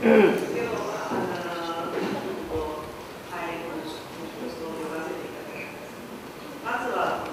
まずは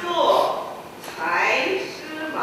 座才思忙，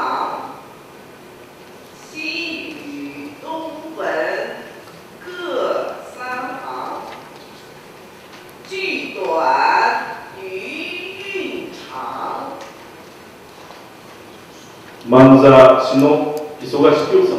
西语东文各三行，句短余韵长。万座市の忙しきをさ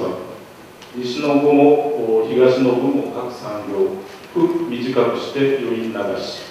西の五も東の五も各産業く短くして余韻流し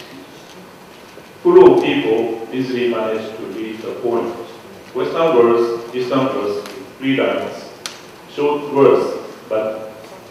フロー・ピーポー・イズリー・マネージ・トゥ・リー・ザ・ポイントウェスタン・ウォルス・ディスタン・ウォルス・フリーランスショート・ウォルス・バッ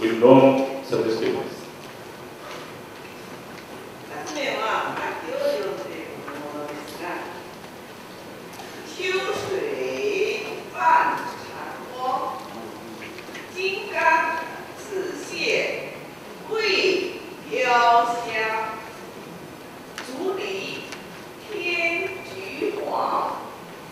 グ・ウィ・ン・サティスティックス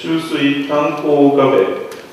秋水炭鉱を浮かべ、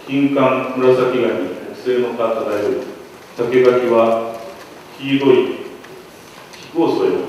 金柑紫ガニ、木製の葉漂う。竹垣は黄色い菊を添える。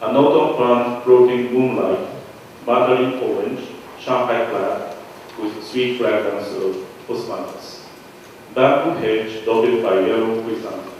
An autumn plant floating moonlight, mandarin orange, Shanghai flag, with sweet fragrance of osmanthus. Bamboo hedge dotted by yellow chrysanthemums.